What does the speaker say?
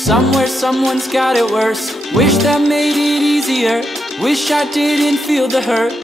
Somewhere someone's got it worse. Wish that made it easier. Wish I didn't feel the hurt.